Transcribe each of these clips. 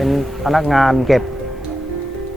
เป็นพนักงานเก็บ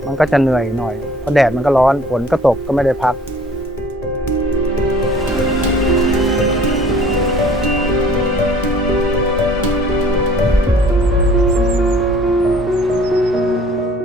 มันก็จะเหนื่อยหน่อยเพราะแดดมันก็ร้อนฝนก็ตกก็ไม่ได้พัก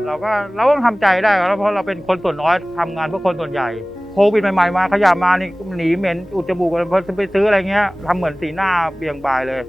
เราก็เราต้องทำใจได้ครับเพราะเราเป็นคนส่วนน้อยทำงานเพื่อคนส่วนใหญ่โควิดใหม่ๆมาขยะมานี่หนีเหม็นอุดจมูกกันพอไปซื้ออะไรเงี้ยทำเหมือนสีหน้าเบี่ยงบายเลย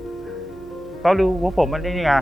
เขารู้ว่าผมมันนี่ไง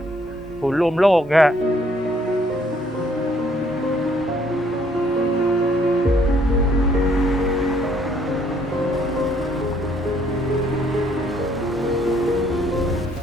ศูนย์รวมโลกแค่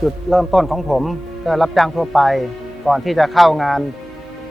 จุดเริ่มต้นของผมก็รับจ้างทั่วไป ก่อนที่จะเข้างาน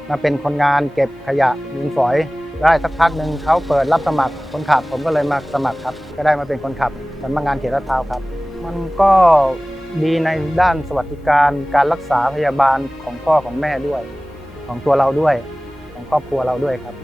มาเป็นคนงานเก็บขยะมูลฝอยได้สักพักหนึ่งเขาเปิดรับสมัครคนขับ ผมก็เลยมาสมัครครับ ก็ได้มาเป็นคนขับสำนักงานเขตลาดพร้าวครับ มันก็ ดีในด้านสวัสดิการการรักษาพยาบาลของพ่อของแม่ด้วย ของตัวเราด้วย ของครอบครัวเราด้วยครับ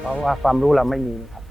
เพราะว่าความรู้เราไม่มีครับ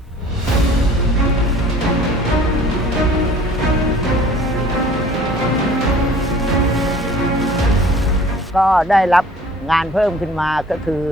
ก็ได้รับงานเพิ่มขึ้นมาก็คือ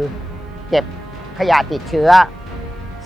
เก็บขยะติดเชื้อ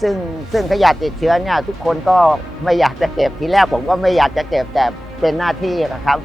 ซึ่งซึ่งขยะติดเชื้อเนี่ยทุกคนก็ไม่อยากจะเก็บทีแรกผมก็ไม่อยากจะเก็บแต่เป็นหน้าที่อะครับ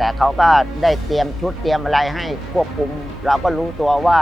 แต่เขาก็ได้เตรียมชุดเตรียมอะไรให้ควบคุม เราก็รู้ตัวว่า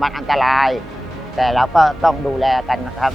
มันอันตราย แต่เราก็ต้องดูแลกันนะครับ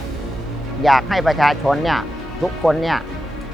อยากให้ประชาชนเนี่ยทุกคนเนี่ย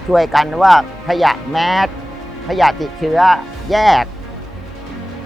ช่วยกันว่าขยะแมสขยะติดเชื้อแยก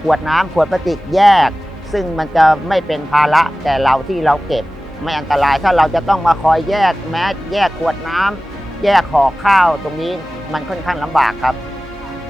ขวดน้ำขวดพลาสติกแยก ซึ่งมันจะไม่เป็นภาระแต่เราที่เราเก็บไม่อันตรายถ้าเราจะต้องมาคอยแยกแมสแยกขวดน้ำแยกห่อข้าวตรงนี้มันค่อนข้างลำบากครับ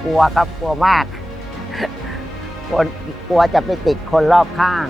กลัวครับกลัวมากคนกลัวจะไปติดคนรอบข้าง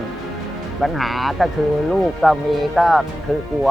ปัญหาก็คือลูกก็มีก็คือกลัว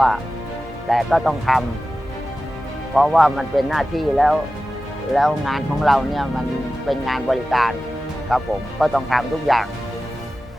แต่ก็ต้องทำเพราะว่ามันเป็นหน้าที่แล้ว แล้วงานของเราเนี่ยมันเป็นงานบริการครับผมก็ต้องทำทุกอย่าง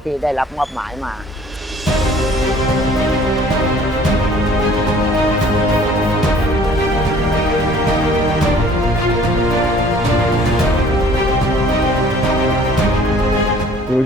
ที่ได้รับมอบหมายมา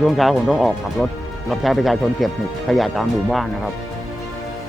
ช่วงเช้าผมต้องออกขับรถรับใช้ประชาชนเก็บขยะตามหมู่บ้านนะครับ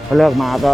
พอเลิกมาก็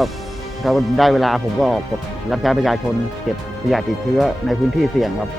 ถ้าได้เวลาผมก็ออกกดรับใช้ประชาชนเก็บขยะติดเชื้อในพื้นที่เสี่ยงครับ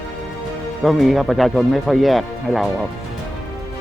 ก็มีครับประชาชนไม่ค่อยแยกให้เราครับ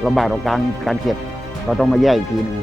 ลำบากต่อการการเก็บ เราต้องมาแยกอีกทีหนึง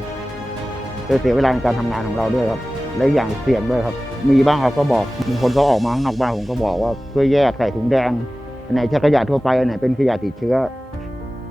เสียเวลาในการทำงานของเราด้วยครับ และอย่างเสี่ยงด้วยครับ มีบ้างครับก็บอกบางคนเขาออกมาข้างนอกบ้านผมก็บอกว่าช่วยแยกใส่ถุงแดงอันไหนใช่ขยะทั่วไปอันไหนเป็นขยะติดเชื้อ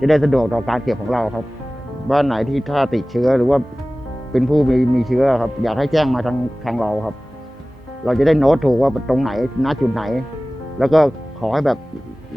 จะได้สะดวกต่อการเก็บของเราครับ บ้านไหนที่ถ้าติดเชื้อหรือว่าเป็นผู้มีมีเชื้อครับ อยากให้แจ้งมาทางทางเราครับ เราจะได้โน้ตถูกว่าตรงไหนณจุดไหน แล้วก็ขอให้แบบ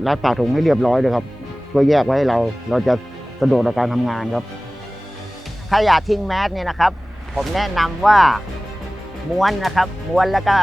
รัดปากถุงให้เรียบร้อยเลยครับเพื่อแยกไว้ให้เราเราจะสะดวกต่อการทำงานครับขยะทิ้งแมสเนี่ยนะครับ ผมแนะนำว่าม้วนนะครับ ม้วนแล้วก็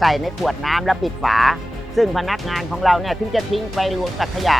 ใส่ในขวดน้ำแล้วปิดฝา ซึ่งพนักงานของเราเนี่ยถึงจะทิ้งไปรวมกับขยะ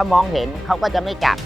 เขามองเห็นเขาก็จะไม่จับ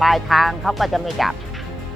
ปลายทางเขาก็จะไม่จับ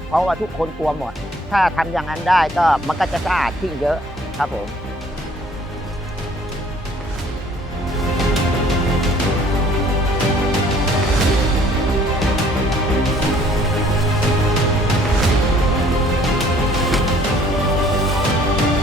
เพราะว่าทุกคนกลัวหมด ถ้าทำอย่างนั้นได้ก็มันก็จะสะอาดขึ้นเยอะครับผม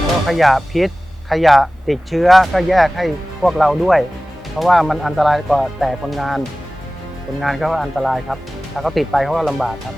ก็ขยะพิษ ขยะติดเชื้อก็แยกให้พวกเราด้วย เพราะว่ามันอันตรายกว่าแต่คนงาน คนงานก็อันตรายครับ ถ้าเขาติดไปเขาก็ลำบากครับ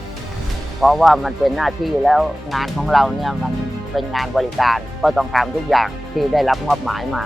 เพราะว่ามันเป็นหน้าที่แล้วงานของเราเนี่ยมันเป็นงานบริการก็ต้องทำทุกอย่างที่ได้รับมอบหมายมา